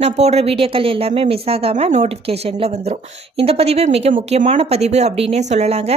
நான் போடுற வீடியோக்கள் எல்லாமே மிஸ் ஆகாமல் நோட்டிஃபிகேஷனில் வந்துடும் இந்த பதிவு மிக முக்கியமான பதிவு அப்படின்னே சொல்லலாங்க.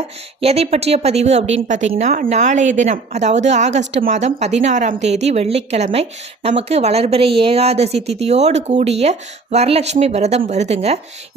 எதை பற்றிய பதிவு அப்படின்னு பார்த்தீங்கன்னா நாளைய தினம் அதாவது ஆகஸ்ட் மாதம் பதினாறாம் தேதி வெள்ளிக்கிழமை நமக்கு வளர்பிறை ஏகாதசி திதியோடு கூடிய வரலட்சுமி விரதம் வருதுங்க.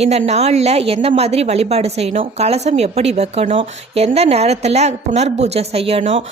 இந்த நாளில் எந்த மாதிரி வழிபாடு செய்யணும்? கலசம் எப்படி வைக்கணும்? எந்த நேரத்தில் புனர்பூஜை செய்யணும்?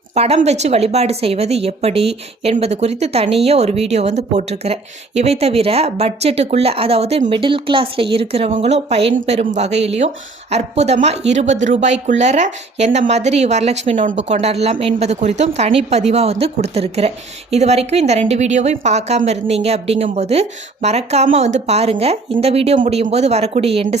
படம் வச்சு வழிபாடு செய்வது எப்படி என்பது குறித்து தனியாக ஒரு வீடியோ வந்து போட்டிருக்கிறேன். இவை தவிர பட்ஜெட்டுக்குள்ளே அதாவது மிடில் கிளாஸில் இருக்கிறவங்களும் பயன்பெறும் வகையிலையும் அற்புதமாக இருபது ரூபாய்க்குள்ளார எந்த மாதிரி வரலட்சுமி நோன்பு கொண்டாடலாம் என்பது குறித்தும் தனிப்பதிவாக வந்து கொடுத்துருக்குறேன். இது வரைக்கும் இந்த ரெண்டு வீடியோவையும் பார்க்காம இருந்தீங்க அப்படிங்கும்போது மறக்காமல் வந்து பாருங்கள் இந்த வீடியோ முடியும் போது வரக்கூடிய எண்டு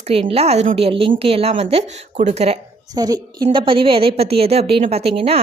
ஸ்க்ரீனில் அதனுடைய லிங்க் எல்லாம் வந்து கொடுக்குறேன். சரி இந்த பதிவு எதை பற்றியது அப்படின்னு பார்த்தீங்கன்னா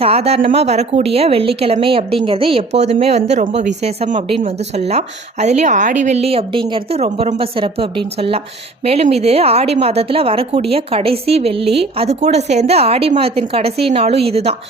சாதாரணமாக வரக்கூடிய வெள்ளிக்கிழமை அப்படிங்கிறது எப்போதுமே வந்து ரொம்ப விசேஷம் அப்படின்னு வந்து சொல்லலாம். அதுலேயும் ஆடி வெள்ளி அப்படிங்கிறது ரொம்ப ரொம்ப சிறப்பு அப்படின்னு சொல்லலாம். மேலும் இது ஆடி மாதத்தில் வரக்கூடிய கடைசி வெள்ளி அது கூட சேர்ந்து ஆடி மாதத்தின் கடைசி நாளும் இதுதான்.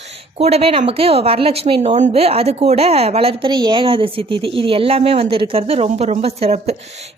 கூடவே நமக்கு வரலட்சுமி நோன்பு அது கூட வளர்ப்பிற ஏகாதசி திதி. இது எல்லாமே வந்து இருக்கிறது ரொம்ப ரொம்ப சிறப்பு.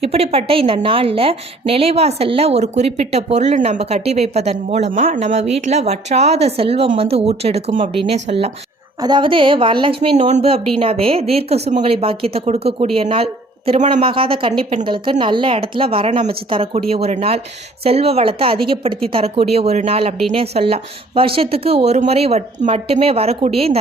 இப்படிப்பட்ட இந்த நாளில் நிலைவாசலில் ஒரு குறிப்பிட்ட பொருள் நம்ம கட்டி வைப்பதன் மூலமாக நம்ம வீட்டில் வற்றாத செல்வம் வந்து ஊற்றெடுக்கும் அப்படின்னே சொல்லலாம். அதாவது வரலட்சுமி நோன்பு அப்படின்னாவே தீர்க்க சுமங்கலி பாக்கியத்தை கொடுக்கக்கூடிய நாள். திருமணமாகாத கன்னிப்பெண்களுக்கு நல்ல இடத்துல வரன் அமைச்சு தரக்கூடிய ஒரு நாள் செல்வ வளத்தை அதிகப்படுத்தி தரக்கூடிய ஒரு நாள் அப்படின்னே சொல்லலாம். வருஷத்துக்கு ஒரு முறை வட் மட்டுமே வரக்கூடிய இந்த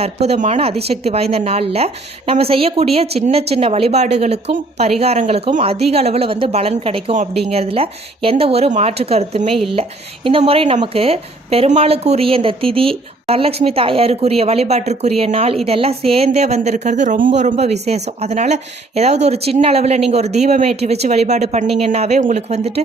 அற்புதமான அதிசக்தி வாய்ந்த நாளில் நம்ம செய்யக்கூடிய சின்ன சின்ன வழிபாடுகளுக்கும் பரிகாரங்களுக்கும் அதிக அளவில் வந்து பலன் கிடைக்கும் அப்படிங்கிறதுல எந்த ஒரு மாற்று கருத்துமே இல்லை. இந்த முறை நமக்கு பெருமாளுக்குரிய இந்த திதி வரலட்சுமி தாயாருக்குரிய வழிபாட்டிற்குரிய நாள். இதெல்லாம் சேர்ந்தே வந்திருக்கிறது ரொம்ப ரொம்ப விசேஷம். அதனால் ஏதாவது ஒரு சின்ன அளவில் நீங்கள் ஒரு தீபமேற்றி வச்சு வழிபாடு பண்ணிங்கன்னாவே உங்களுக்கு வந்துட்டு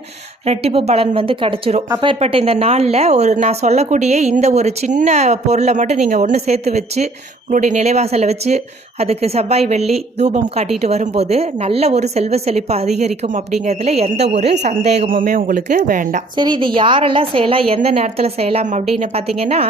ரெட்டிப்பு பலன் வந்து கிடச்சிரும். அப்பேற்பட்ட இந்த நாளில் ஒரு நான் சொல்லக்கூடிய இந்த ஒரு சின்ன பொருளை மட்டும் நீங்கள் ஒன்று சேர்த்து வச்சு உங்களுடைய நிலைவாசலை வச்சு அதுக்கு செவ்வாய் வெள்ளி தூபம் காட்டிட்டு வரும்போது நல்ல ஒரு செல்வ செழிப்பு அதிகரிக்கும் அப்படிங்கிறதுல எந்த ஒரு சந்தேகமுமே உங்களுக்கு வேண்டாம். சரி இது யாரெல்லாம் செய்யலாம் எந்த நேரத்தில் செய்யலாம் அப்படின்னு பார்த்தீங்கன்னா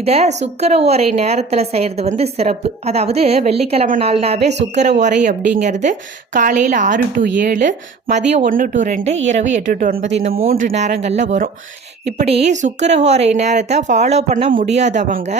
இது சுக்கர ஓரை நேரத்தில் செய்கிறது வந்து சிறப்பு. அதாவது வெள்ளிக்கிழமை நாள்னாவே சுக்கர ஓரை அப்படிங்கிறது காலையில் ஆறு டு ஏழு மதியம் ஒன்று டு ரெண்டு இரவு எட்டு டு ஒன்பது இந்த மூன்று நேரங்களில் வரும். இப்படி சுக்கரஹோரை நேரத்தை ஃபாலோ பண்ண முடியாதவங்க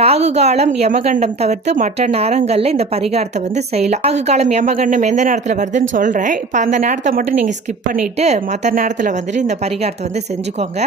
ராகு காலம் யமகண்டம் தவிர்த்து மற்ற நேரங்களில் இந்த பரிகாரத்தை வந்து செய்யலாம். ராகு காலம் யமகண்டம் எந்த நேரத்தில் வருதுன்னு சொல்கிறேன் இப்போ அந்த நேரத்தை மட்டும் நீங்கள் ஸ்கிப் பண்ணிவிட்டு மற்ற நேரத்தில் வந்துட்டு இந்த பரிகாரத்தை வந்து செஞ்சுக்கோங்க.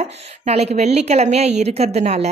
நாளைக்கு வெள்ளிக்கிழமையாக இருக்கிறதுனால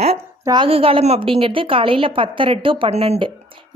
ராகு காலம் அப்படிங்கிறது காலையில் பத்தரை டு பன்னெண்டு.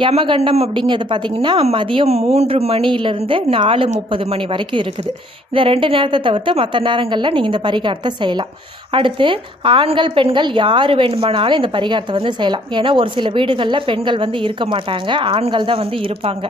யமகண்டம் அப்படிங்கிறது பார்த்திங்கன்னா மதியம் மூன்று மணியிலிருந்து நாலு முப்பது மணி வரைக்கும் இருக்குது. இந்த ரெண்டு நேரத்தை தவிர்த்து மற்ற நேரங்களில் நீங்கள் இந்த பரிகாரத்தை செய்யலாம். அடுத்து ஆண்கள் பெண்கள் யார் வேண்டுமானாலும் இந்த பரிகாரத்தை வந்து செய்யலாம். ஏன்னா ஒரு சில வீடுகளில் பெண்கள் வந்து இருக்க மாட்டாங்க. ஆண்கள் தான் வந்து இருப்பாங்க.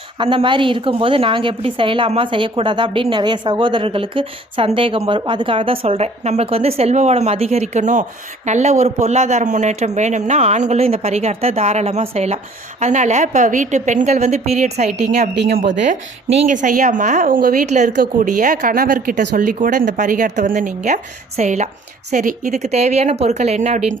அந்த மாதிரி இருக்கும்போது நாங்கள் எப்படி செய்யலாமா செய்யக்கூடாதா அப்படின்னு நிறைய சகோதரர்களுக்கு சந்தேகம் வரும். அதுக்காக தான் சொல்கிறேன் நம்மளுக்கு வந்து செல்வ வளம் அதிகரிக்கணும். நல்ல ஒரு பொருளாதார முன்னேற்றம் வேணும்னா ஆண்களும் இந்த பரிகாரத்தை தாராளமாக செய்யலாம். அதனால் இப்போ வீட்டு பெண்கள் வந்து பீரியட்ஸ் ஆகிட்டீங்க அப்படிங்கும்போது நீங்கள் செய்யாமல் உங்கள் வீட்டில் இருக்கக்கூடிய கணவர்கிட்ட சொல்லி கூட இந்த பரிகாரத்தை வந்து நீங்கள் செய்யலாம். சரி இதுக்கு தேவையான பொருட்கள் என்ன அப்படின்னு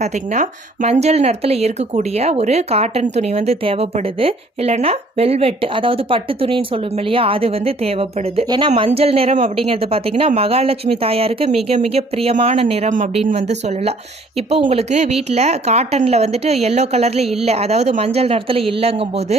பார்த்தீங்கன்னா மஞ்சள் நிறத்தில் இருக்கக்கூடிய ஒரு காட்டன் துணி வந்து தேவைப்படுது. இல்லைன்னா வெல்வெட்டு அதாவது பட்டு துணின்னு சொல்லும் இல்லையா அது வந்து தேவைப்படுது. ஏன்னா மஞ்சள் நிறம் அப்படிங்கிறது பார்த்தீங்கன்னா மகாலட்சுமி தாயாருக்கு மிக மிக பிரியமான நிறம் அப்படின்னு வந்து சொல்லலாம். இப்போ உங்களுக்கு வீட்டில் கா காட்டனில் வந்துட்டு எல்லோ கலரில் இல்லை. அதாவது மஞ்சள் நிறத்தில் இல்லைங்கும்போது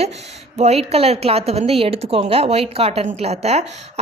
ஒயிட் கலர் கிளாத்து வந்து எடுத்துக்கோங்க. ஒயிட் காட்டன் கிளாத்தை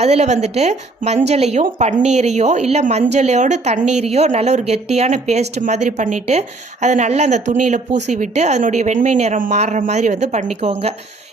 அதில் வந்துட்டு மஞ்சளையும் பன்னீரையோ இல்லை மஞ்சளோடு தண்ணீரையோ நல்ல ஒரு கெட்டியான பேஸ்ட் மாதிரி பண்ணிவிட்டு அதை நல்லா அந்த துணியில் பூசி விட்டு அதனுடைய வெண்மை நிறம் மாறுற மாதிரி வந்து பண்ணிக்கோங்க.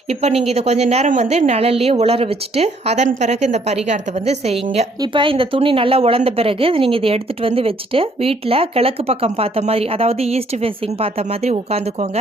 இப்போ நீங்கள் இதை கொஞ்சம் நேரம் வந்து நிழல்லையே உலர வச்சுட்டு அதன் பிறகு இந்த பரிகாரத்தை வந்து செய்யுங்க. இப்போ இந்த துணி நல்லா உலர்ந்த பிறகு நீங்கள் இதை எடுத்துகிட்டு வந்து வச்சுட்டு வீட்டில் கிழக்கு பக்கம் பார்த்த மாதிரி அதாவது ஈஸ்ட் ஃபேஸிங் பார்த்த மாதிரி உட்காந்துக்கோங்க.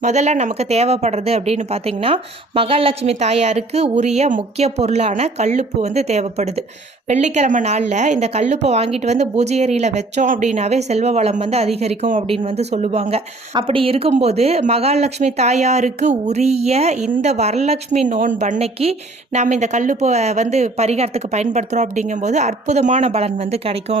முதல்ல நமக்கு தேவைப்படுறது அப்படின்னு பார்த்தீங்கன்னா மகாலட்சுமி தாயாருக்கு உரிய முக்கிய பொருளான கல்லுப்பு வந்து தேவைப்படுது. வெள்ளிக்கிழமை நாளில் இந்த கல்லுப்பை வாங்கிட்டு வந்து பூஜை அறையில் வச்சோம் அப்படின்னாவே செல்வ வளம் வந்து அதிகரிக்கும் அப்படின்னு வந்து சொல்லுவாங்க. அப்படி இருக்கும்போது மகாலட்சுமி தாயாருக்கு உரிய இந்த இந்த வரலட்சுமி நோன்பு அன்னைக்கு நாம் இந்த கல்லுப்பை வந்து பரிகாரத்துக்கு பயன்படுத்துகிறோம் அப்படிங்கும்போது அற்புதமான பலன் வந்து கிடைக்கும்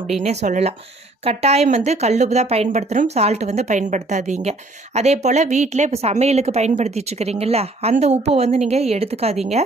அப்படின்னே சொல்லலாம். கட்டாயம் வந்து கல்லுப்பு தான் பயன்படுத்தணும் சால்ட் வந்து பயன்படுத்தாதீங்க. அதே போல் வீட்டில் இப்போ சமையலுக்கு பயன்படுத்திட்டுருக்கிறீங்கள அந்த உப்பு வந்து நீங்கள் எடுத்துக்காதீங்க.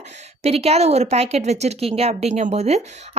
பிரிக்காத ஒரு பேக்கெட் வச்சுருக்கீங்க அப்படிங்கும்போது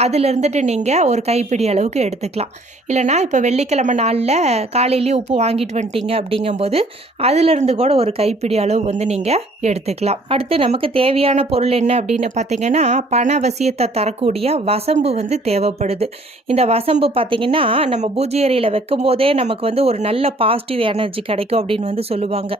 அதில் இருந்துட்டு நீங்கள் ஒரு கைப்பிடி அளவுக்கு எடுத்துக்கலாம். இல்லைனா இப்போ வெள்ளிக்கிழமை நாளில் காலையிலேயே உப்பு வாங்கிட்டு வந்துட்டீங்க அப்படிங்கும்போது அதிலிருந்து கூட ஒரு கைப்பிடி அளவு வந்து நீங்கள் எடுத்துக்கலாம். அடுத்து நமக்கு தேவையான பொருள் என்ன அப்படின்னு பார்த்தீங்கன்னா பண அவசியத்தை தரக்கூடிய வசம்பு வந்து தேவைப்படுது. இந்த வசம்பு பார்த்தீங்கன்னா நம்ம பூஜை அறையில் வைக்கும் போதே நமக்கு வந்து ஒரு நல்ல பாசிட்டிவ் எனர்ஜி கிடைக்கும் அப்படின்னு வந்து சொல்லுவாங்க.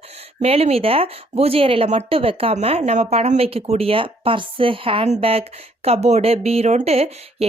மேலும் இதை பூஜை அறையில் மட்டும் வைக்காமல் நம்ம பணம் வைக்கக்கூடிய பர்ஸு ஹேண்ட்பேக் கபோர்டு பீரோன்ட்டு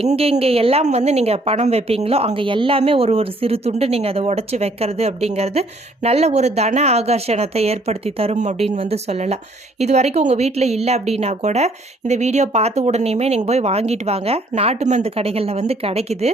எங்கெங்கே எல்லாம் வந்து நீங்கள் பணம் வைப்பீங்களோ அங்கே எல்லாமே ஒரு ஒரு சிறு துண்டு நீங்கள் அதை உடச்சி வைக்கிறது அப்படிங்கிறது நல்ல ஒரு தன ஆகர்ஷணத்தை ஏற்படுத்தி தரும் அப்படின்னு வந்து சொல்லலாம். இதுவரை வரைக்கும் உங்கள் வீட்டில் இல்லை அப்படின்னா கூட இந்த வீடியோ பார்த்து உடனேயுமே நீங்கள் போய் வாங்கிட்டு வாங்க. நாட்டு மருந்து கடைகளில் வந்து கிடைக்குது.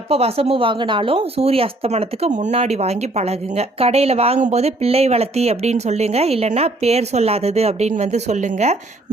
எப்போ வசம்பு வாங்கினாலும் சூரிய அஸ்தமனத்துக்கு முன்னாடி வாங்கி பழகுங்க. கடையில் வாங்கும்போது பிள்ளை வளர்த்தி அப்படின்னு சொல்லுங்க. இல்லைன்னா பேர் சொல்லாதது அப்படின்னு வந்து சொல்லுங்க.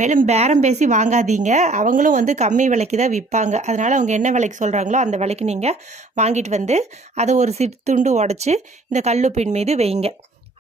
மேலும் பேரம் பேசி வாங்காதீங்க. அவங்களும் வந்து கம்மி விலைக்கு தான் விற்பாங்க. அதனால் அவங்க என்ன விலைக்கு சொல்கிறாங்களோ அந்த விலைக்கு நீங்கள் வாங்கிட்டு வந்து அதை ஒரு சித்துண்டு உடச்சி இந்த கல்லுப்பின் மீது வைங்க.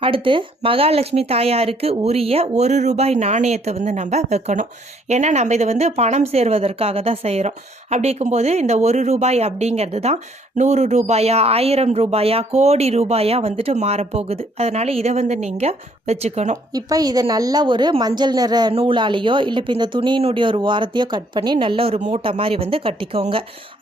அடுத்து மகாலட்சுமி தாயாருக்கு உரிய ஒரு ரூபாய் நாணயத்தை வந்து நம்ம வைக்கணும். ஏன்னா நம்ம இதை வந்து பணம் சேர்வதற்காக தான் செய்கிறோம் அப்படி இருக்கும்போது இந்த ஒரு ரூபாய் அப்படிங்கிறது தான் நூறு ரூபாயா ஆயிரம் ரூபாயா கோடி ரூபாயா வந்துட்டு மாறப்போகுது. அதனால் இதை வந்து நீங்கள் வச்சுக்கணும். இப்போ இதை நல்ல ஒரு மஞ்சள் நிற நூலாலேயோ இல்லை இப்போ இந்த துணியினுடைய ஒரு ஓரத்தையோ கட் பண்ணி நல்ல ஒரு மூட்டை மாதிரி வந்து கட்டிக்கோங்க.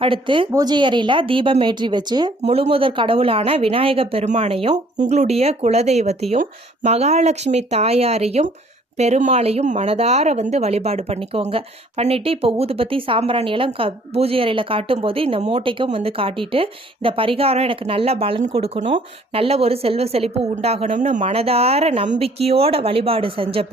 அடுத்து பூஜை அறையில் தீபம் ஏற்றி வச்சு முழுமுதற் கடவுளான விநாயக பெருமானையும் உங்களுடைய குலதெய்வ தெய்வத்தையும் மகாலட்சுமி தாயாரையும் பெருமாளையும் மனதார வந்து வழிபாடு பண்ணிக்கோங்க. பண்ணிவிட்டு இப்போ ஊதுபத்தி சாம்பிராணி எல்லாம் க பூஜை அறையில் காட்டும்போது இந்த மூட்டைக்கும் வந்து காட்டிட்டு இந்த பரிகாரம் எனக்கு நல்ல பலன் கொடுக்கணும். நல்ல ஒரு செல்வ செழிப்பு உண்டாகணும்னு மனதார நம்பிக்கையோட வழிபாடு செஞ்ச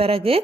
பிறகு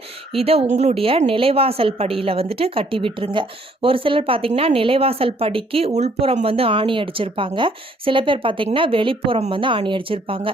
இதை உங்களுடைய நிலைவாசல் படியில் வந்துட்டு கட்டி விட்டுருங்க. ஒரு சிலர் பார்த்திங்கன்னா நிலைவாசல் படிக்கு உள்புறம் வந்து ஆணி அடிச்சிருப்பாங்க. சில பேர் பார்த்திங்கன்னா வெளிப்புறம் வந்து ஆணி அடிச்சிருப்பாங்க.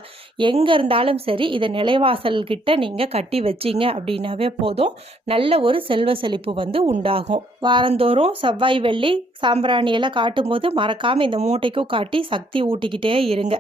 எங்கே இருந்தாலும் சரி இதை நிலைவாசல் கிட்ட நீங்கள் கட்டி வச்சிங்க அப்படின்னு அப்படின்னாவே போதும். நல்ல ஒரு செல்வ செழிப்பு வந்து உண்டாகும். வாரந்தோறும் செவ்வாய் வெள்ளி சாம்பிராணியெல்லாம் காட்டும்போது மறக்காமல் இந்த மூட்டைக்கும் காட்டி சக்தி ஊட்டிக்கிட்டே இருங்க.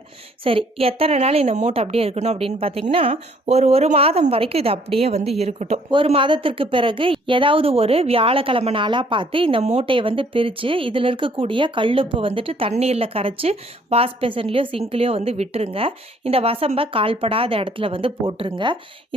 சரி எத்தனை நாள் இந்த மூட்டை அப்படியே இருக்கணும் அப்படின்னு பார்த்தீங்கன்னா ஒரு ஒரு மாதம் வரைக்கும் இது அப்படியே வந்து இருக்கட்டும். ஒரு மாதத்திற்கு பிறகு ஏதாவது ஒரு வியாழக்கிழமை நாளாக பார்த்து இந்த மூட்டையை வந்து பிரித்து இதில் இருக்கக்கூடிய கல்லுப்பு வந்துட்டு தண்ணீரில் கரைச்சி வாஷ் பேசன்லேயோ சிங்க்லேயோ வந்து விட்டுருங்க. இந்த வசம்பை கால்படாத இடத்துல வந்து போட்டுருங்க.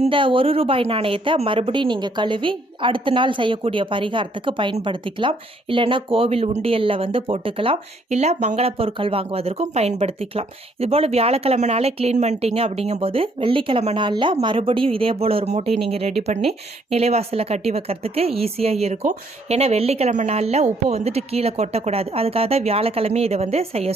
இந்த ஒரு ரூபாய் நாணயத்தை மறுபடியும் நீங்கள் கழுவி அடுத்த நாள் செய்யக்கூடிய பரிகாரத்துக்கு பயன்படுத்திக்கலாம். இல்லைன்னா கோவில் உண்டியலில் வந்து போட்டுக்கலாம். இல்லை மங்கள பொருட்கள் வாங்குவதற்கும் பயன்படுத்திக்கலாம். இதுபோல் வியாழக்கிழமை நாளே க்ளீன் பண்ணிட்டீங்க அப்படிங்கும்போது வெள்ளிக்கிழமை நாளில் மறுபடியும் இதே போல் ஒரு மூட்டையை நீங்கள் ரெடி பண்ணி நிலைவாசலில் கட்டி வைக்கிறதுக்கு ஈஸியாக இருக்கும். ஏன்னா வெள்ளிக்கிழமை நாளில் உப்பு வந்துட்டு கீழே கொட்டக்கூடாது. அதுக்காக தான் வியாழக்கிழமையே இதை வந்து செய்ய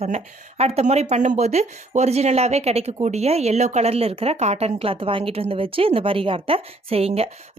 சொன்னேன். அடுத்த முறை பண்ணும்போது ஒரிஜினலாகவே கிடைக்கக்கூடிய எல்லோ கலரில் இருக்கிற காட்டன் கிளாத் வாங்கிட்டு வந்து வச்சு இந்த பரிகாரத்தை செய்யுங்க.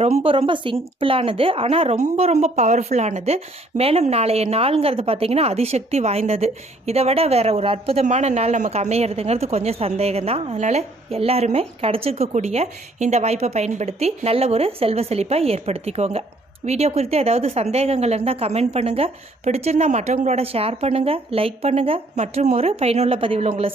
ரொம்ப ரொம்ப சிம்பிளானது. ஆனால் ரொம்ப ரொம்ப பவர்ஃபுல்லானது மேலும் நாளைய நாளுங்கிறது பார்த்திங்கன்னா அதிசக்தி வாய்ந்தது. இதை விட வேறு ஒரு அற்புதமான நாள் நமக்கு அமையிறதுங்கிறது கொஞ்சம் சந்தேகம் தான் அதனால் எல்லாருமே கிடச்சிருக்கக்கூடிய இந்த வாய்ப்பை பயன்படுத்தி நல்ல ஒரு செல்வ செழிப்பை ஏற்படுத்திக்கோங்க. வீடியோ குறித்து ஏதாவது சந்தேகங்கள் இருந்தால் கமெண்ட் பண்ணுங்கள் பிடிச்சிருந்தால் மற்றவங்களோட ஷேர் பண்ணுங்கள் லைக் பண்ணுங்கள் மற்றும் ஒரு பயனுள்ள பதிவில் உங்களை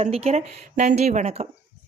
சந்திக்கிறேன். நன்றி வணக்கம்.